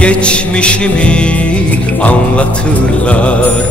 Geçmişimi anlatırlar.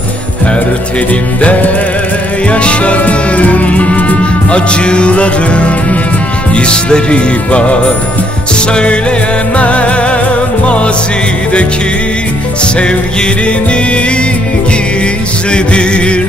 Her telinde yaşadığım acıların izleri var. Söyleyemem mazideki sevgilini gizlidir.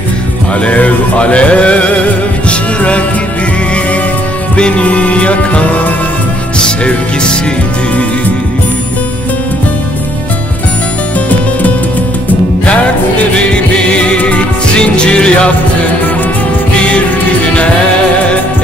Alev alev çıra gibi beni yakan sevgisidir. Dertlerimi zincir yaptım birbirine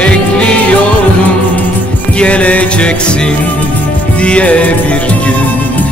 ekliyorum. Geleceksin diye bir gün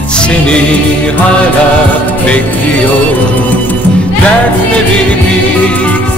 seni hala bekliyorum. Dertlerimi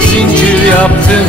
zincir yaptım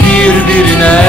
birbirine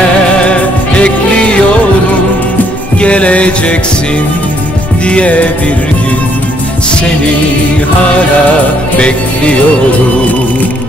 ekliyorum Geleceksin diye bir gün seni hala bekliyorum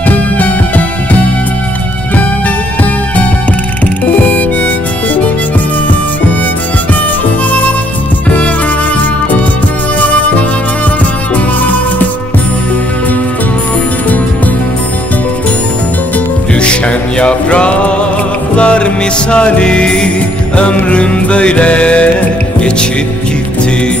Düşen yapraklar misali Ömrüm böyle geçip gitti.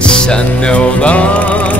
Senle olan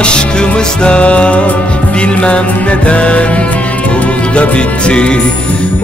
aşkımızda Bilmem neden burada bitti.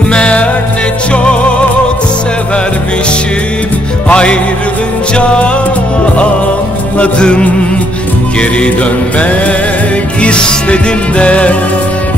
Meğer ne çok severmişim Ayrılınca anladım. Geri dönmek istedim de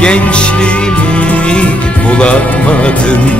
Gençliğimi bulamadım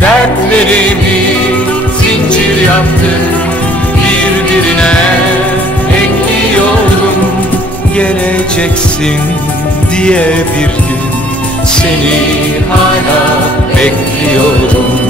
Dertlerimi zincir yaptım Birbirine ekliyorum Geleceksin diye bir gün Seni hala bekliyorum.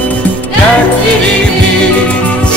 Dertlerimi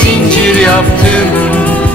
zincir yaptım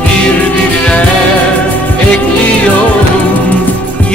Birbirine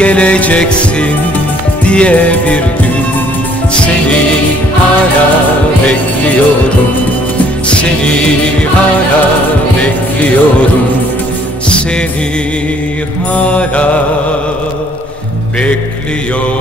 Geleceksin diye bir gün Seni hala bekliyorum. Seni hala bekliyorum. Seni hala bekliyorum